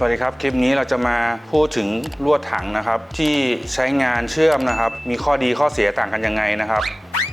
สวัสดีครับ คลิปนี้เราจะมาพูดถึงลวดถังนะครับ ที่ใช้งานเชื่อมนะครับ มีข้อดีข้อเสียต่างกันยังไงนะครับ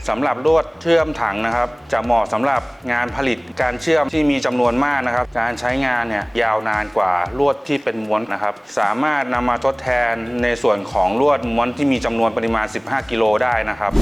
สำหรับลวดเชื่อมถังนะครับ จะเหมาะสำหรับงานผลิตการเชื่อมที่มีจำนวนมากนะครับ การใช้งานเนี่ยยาวนานกว่าลวดที่เป็นม้วนนะครับ สามารถนำมาทดแทนในส่วนของลวดม้วนที่มีจำนวนปริมาณ 15 กิโลได้นะครับ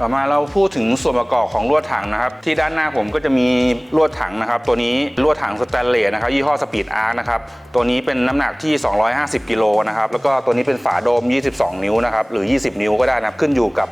ต่อมาเราพูดถึงส่วนประกอบของลวดถังนะครับ ที่ด้านหน้าผมก็จะมีลวดถังนะครับ ตัวนี้ลวดถังสแตนเลสนะครับยี่ห้อสปีดอาร์นะครับตัวนี้เป็นน้ำหนักที่ 250 กิโลนะครับแล้วก็ตัวนี้เป็นฝาโดม 22 นิ้วนะครับหรือ 20 นิ้วก็ได้นะครับขึ้นอยู่กับ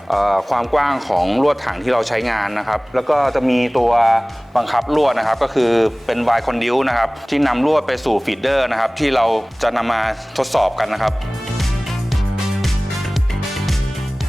ความกว้างของลวดถังที่เราใช้งานนะครับแล้วก็จะมีตัวบังคับลวดนะครับก็คือเป็นวายคอนดิวนะครับที่นำลวดไปสู่ฟีดเดอร์นะครับที่เราจะนำมาทดสอบกันนะครับ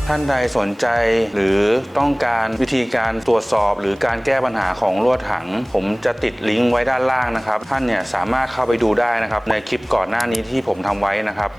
ท่านใดสนใจหรือต้องการวิธีการตรวจสอบ หรือการแก้ปัญหาของลวดถัง ผมจะติดลิงก์ไว้ด้านล่างนะครับ ท่านเนี่ยสามารถเข้าไปดูได้นะครับ ในคลิปก่อนหน้านี้ที่ผมทำไว้นะครับ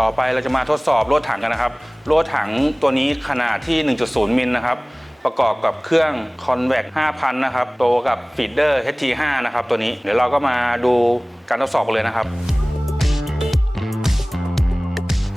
ต่อไปเราจะมาทดสอบลวดถังกันนะครับลวดถังตัวนี้ขนาดที่ 1.0 มิลนะครับประกอบกับเครื่อง Convex 5,000 นะครับตัวกับฟีดเดอร์ HT5 นะครับ ตัวนี้ เดี๋ยวเราก็มาดูการทดสอบกันเลยนะครับ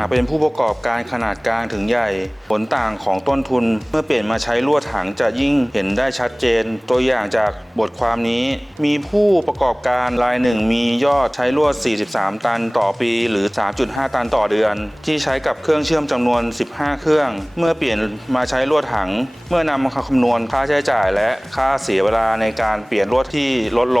ากเป็นผู้ประกอบการขนาดกลางถึงใหญ่ ผลต่างของต้นทุนเมื่อเปลี่ยนมาใช้ลวดถังจะยิ่งเห็นได้ชัดเจน ตัวอย่างจากบทความนี้ มีผู้ประกอบการรายหนึ่งมียอดใช้ลวด 43 ตันต่อปีหรือ 3.5 ตันต่อเดือน ที่ใช้กับเครื่องเชื่อมจำนวน 15 เครื่อง เมื่อเปลี่ยนมาใช้ลวดถัง เมื่อนำมาคำนวณค่าใช้จ่าย และค่าเสียเวลาในการเปลี่ยนลวดที่ลดล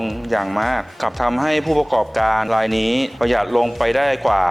งอย่างมากกลับทำให้ผู้ประกอบการรายนี้ประหยัดลงไปได้กว่า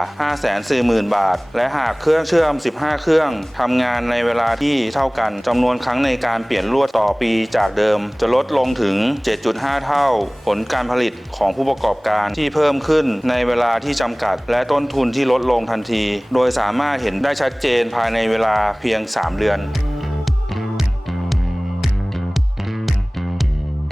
540,000 บาทท และหากเครื่องเชื่อม 15 เครื่องทำงานในเวลาที่เท่ากันจำนวนครั้งในการเปลี่ยนลวดต่อปีจากเดิม จะลดลงถึง 7.5 เท่า ผลการผลิตของผู้ประกอบการที่เพิ่มขึ้นในเวลาที่จำกัด และต้นทุนที่ลดลงทันที โดยสามารถเห็นได้ชัดเจนภายในเวลาเพียง 3 เดือน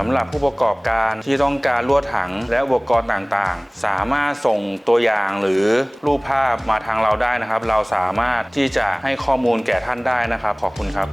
สำหรับผู้ประกอบการที่ต้องการลวดถังและอุปกรณ์ต่างๆ สามารถส่งตัวอย่างหรือรูปภาพมาทางเราได้นะครับ เราสามารถที่จะให้ข้อมูลแก่ท่านได้นะครับ ขอบคุณครับ